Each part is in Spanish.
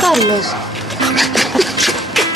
Carlos.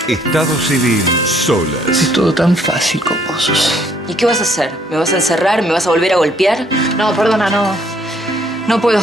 Estado civil solas. Es todo tan fácil con vos. ¿Y qué vas a hacer? ¿Me vas a encerrar? ¿Me vas a volver a golpear? No, perdona, no. No puedo.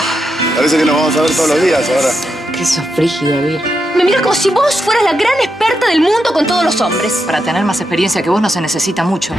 Parece que nos vamos a ver todos los días ahora. ¿Qué sos frígido, Vir? Me miras como si vos fueras la gran experta del mundo con todos los hombres. Para tener más experiencia que vos no se necesita mucho.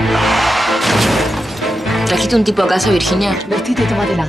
¿Trajiste un tipo a casa, Virginia? Vestite y tómatela.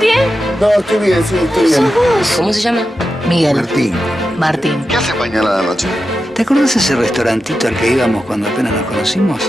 ¿Estás bien? No, estoy bien, sí, estoy bien. ¿Cómo se llama? Miguel. Martín, Martín. ¿Qué haces mañana a la noche? ¿te acuerdas ese restaurantito al que íbamos cuando apenas nos conocimos?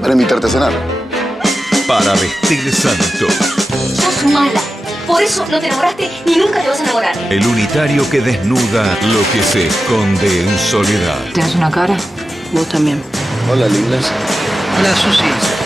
Para invitarte a cenar. Para vestir santo. Sos mala. Por eso no te enamoraste ni nunca te vas a enamorar. El unitario que desnuda lo que se esconde en soledad. ¿Tienes una cara? Vos también. Hola, lindas. Hola, Susi.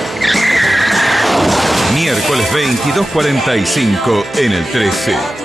Miércoles 22.45 en el 13.